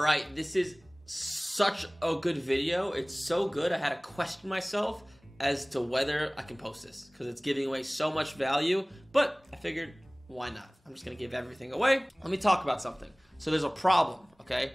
right, this is such a good video. It's so good. I had to question myself as to whether I can post this because it's giving away so much value. But I figured, why not? I'm just gonna give everything away. Let me talk about something. So there's a problem, okay?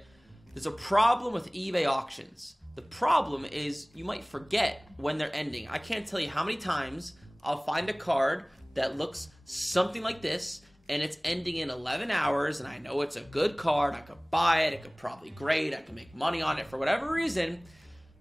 There's a problem with eBay auctions. The problem is you might forget when they're ending. I can't tell you how many times I'll find a card that looks something like this and it's ending in 11 hours and I know it's a good card. I could buy it. It could probably grade. I could make money on it for whatever reason.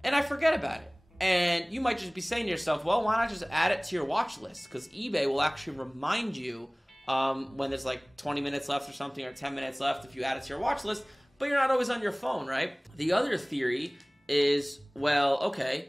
And I forget about it. And you might just be saying to yourself, well, why not just add it to your watch list? Because eBay will actually remind you um, when there's like 20 minutes left or something or 10 minutes left if you add it to your watch list, but you're not always on your phone, right? The other theory is, well, okay,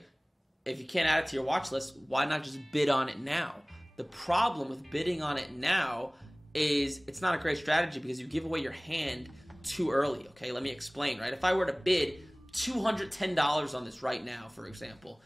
if you can't add it to your watch list, why not just bid on it now? The problem with bidding on it now is it's not a great strategy because you give away your hand too early. Okay, let me explain, right? If I were to bid $210 on this right now, for example,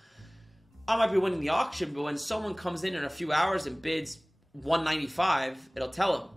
I might be winning the auction, but when someone comes in in a few hours and bids 195, it'll tell them,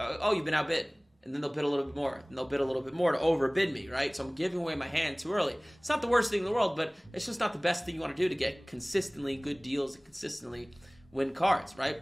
oh, oh, you've been outbid. And then they'll bid a little bit more, and they'll bid a little bit more to overbid me, right? So I'm giving away my hand too early. It's not the worst thing in the world, but it's just not the best thing you want to do to get consistently good deals and consistently win cards, right?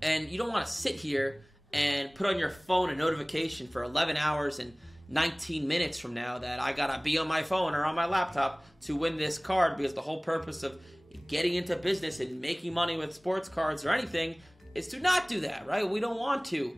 And you don't want to sit here and put on your phone a notification for 11 hours and 19 minutes from now that I gotta be on my phone or on my laptop to win this card because the whole purpose of getting into business and making money with sports cards or anything is to not do that, right? We don't want to,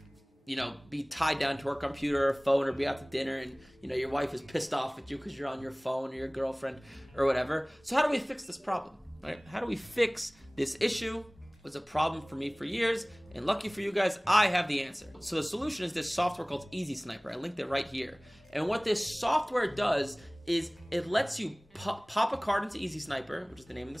you know, be tied down to our computer or phone or be out to dinner and, you know, your wife is pissed off at you because you're on your phone or your girlfriend or whatever. So, how do we fix this problem, right? How do we fix this issue? Was a problem for me for years and lucky for you guys, I have the answer. So the solution is this software called Easy Sniper. I linked it right here. And what this software does is it lets you pop, pop a card into Easy Sniper, which is the name of the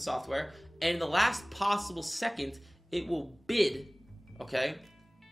software, and in the last possible second, it will bid, okay,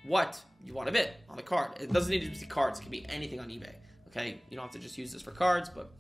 what you want to bid on the card. It doesn't need to be cards, it can be anything on eBay, okay? You don't have to just use this for cards, but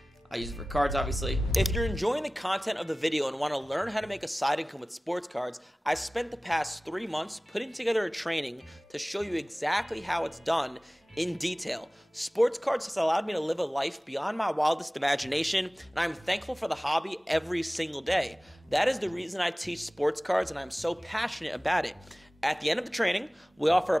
I use it for cards, obviously. If you're enjoying the content of the video and want to learn how to make a side income with sports cards, I spent the past three months putting together a training to show you exactly how it's done in detail. Sports cards has allowed me to live a life beyond my wildest imagination, and I'm thankful for the hobby every single day. That is the reason I teach sports cards, and I'm so passionate about it. At the end of the training, we offer a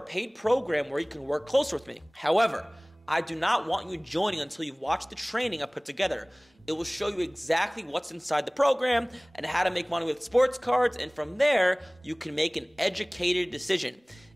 paid program where you can work closer with me. However, I do not want you joining until you've watched the training I put together. It will show you exactly what's inside the program and how to make money with sports cards, and from there, you can make an educated decision.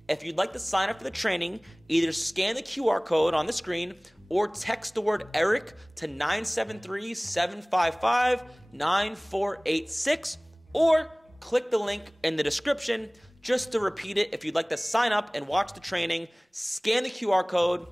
If you'd like to sign up for the training, either scan the QR code on the screen or text the word Eric to 973 755 9486 or click the link in the description. Just to repeat it, if you'd like to sign up and watch the training, scan the QR code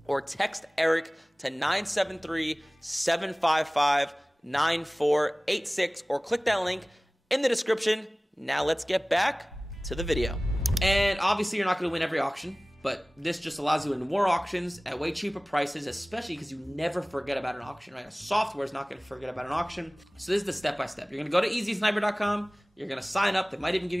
or text Eric to 973 755 9486 or click that link in the description. Now let's get back to the video. And obviously, you're not going to win every auction, but this just allows you win more auctions at way cheaper prices, especially because you never forget about an auction, right? A software is not going to forget about an auction. So, this is the step by step. You're going to go to easysniper.com. You're going to sign up. They might even give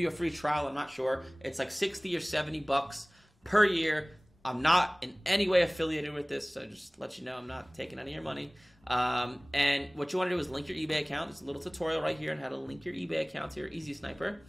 you a free trial. I'm not sure. It's like 60 or 70 bucks per year I'm not in any way affiliated with this, so just let you know I'm not taking any of your money. Um, and what you want to do is link your eBay account. There's a little tutorial right here on how to link your eBay account to your Easy Sniper.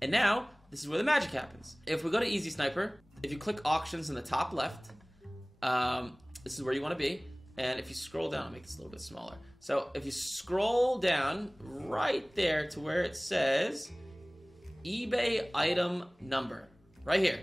And now, this is where the magic happens. If we go to Easy Sniper, if you click auctions in the top left, um, this is where you want to be. And if you scroll down, I'll make this a little bit smaller. So if you scroll down right there to where it says eBay item number, right here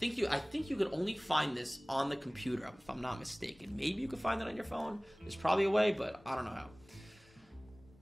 think you I think you could only find this on the computer if I'm not mistaken. Maybe you could find it on your phone. There's probably a way, but I don't know how.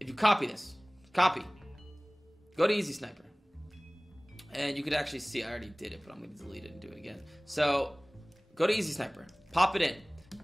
If you copy this, copy. Go to Easy Sniper. And you could actually see I already did it, but I'm going to delete it and do it again. So, go to Easy Sniper. Pop it in.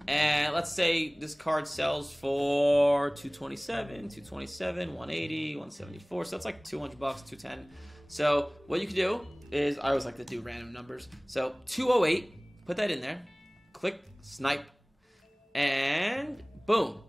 And let's say this card sells for 227, 227, 180, 174. So that's like 200 bucks, 210. So what you can do is I always like to do random numbers. So 208, put that in there, click snipe, and boom.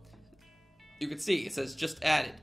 You can see it says just added.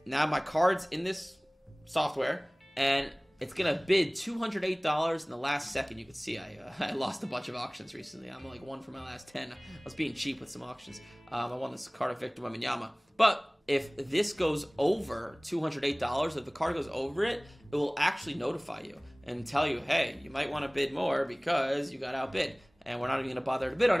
Now my card's in this software, and it's gonna bid two hundred eight dollars in the last second. You can see I uh, I lost a bunch of auctions recently. I'm like one for my last ten. I was being cheap with some auctions. Um, I won this card of Victor Wembanyama, but if this goes over two hundred eight dollars, if the card goes over it, it will actually notify you and tell you, hey, you might want to bid more because you got outbid, and we're not even gonna bother to bid on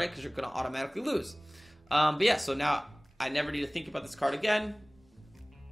it because you're gonna automatically lose. Um, but yeah, so now I never need to think about this card again.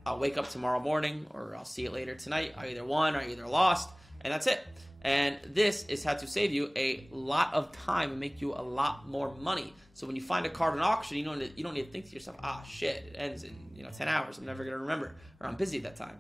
I'll wake up tomorrow morning or I'll see it later tonight. I either won or I either lost, and that's it. And this is how to save you a lot of time and make you a lot more money. So when you find a card in auction, you don't need, you don't need to think to yourself, ah shit, it ends in you know 10 hours. I'm never gonna remember, or I'm busy at that time.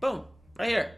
Boom, right here.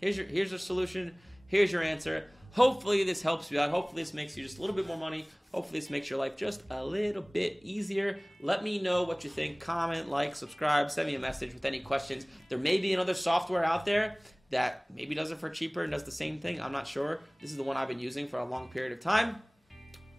Here's your here's your solution. Here's your answer. Hopefully this helps you out. Hopefully this makes you just a little bit more money. Hopefully this makes your life just a little bit easier. Let me know what you think. Comment, like, subscribe, send me a message with any questions. There may be another software out there that maybe does it for cheaper and does the same thing. I'm not sure. This is the one I've been using for a long period of time.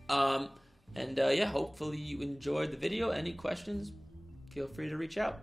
Um, and uh, yeah, hopefully you enjoyed the video. Any questions, feel free to reach out.